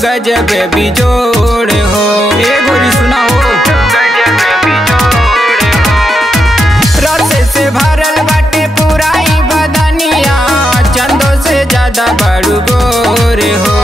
गजबे बिजोड़ हो। ए गोरी सुना हो भरल बाटे पुराई बदनिया, चंदो से ज़्यादा हो।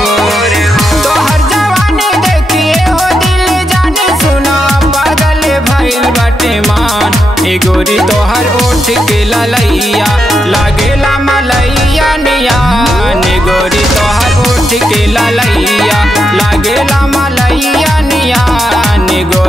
तोहर जवानी देखिए हो दिल जाने सुना, पागल भइल बाटे मान। ए गोरी तोहर ओठ के ललैया, लागेला मलैया नियान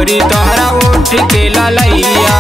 गोरी तोहरा ओठ के ललैया।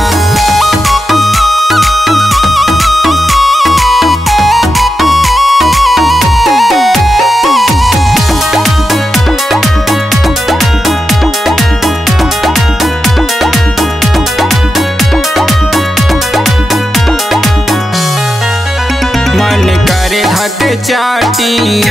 मन करे धक चाटी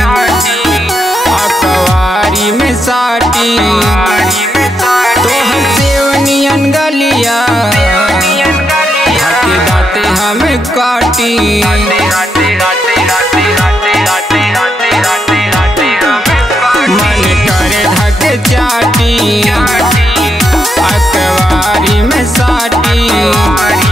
अकवारी में साटी।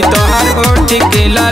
तोहर ओठ के ललैया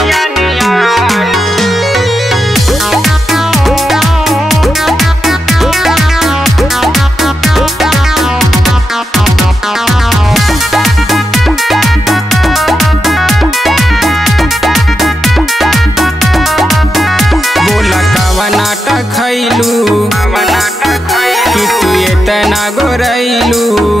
तू एतना गोरैलू।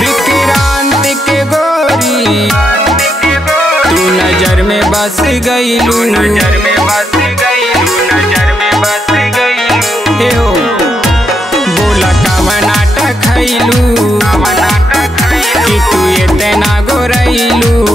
विक्रांत के गोरी। तू नज़र में बस गईलू। हे हो। बोला कवनाटा खैलू। कि तू एतना गोरैलू।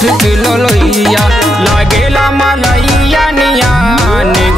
दस किलो लोहिया लगेला मलैया निया।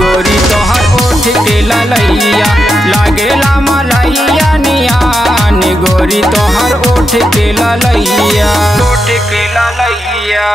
गोरी तोहर ओठ के ललैया लगे मलैया निया। गोरी तोहर ओठ के ललैया। ओठ के ललैया।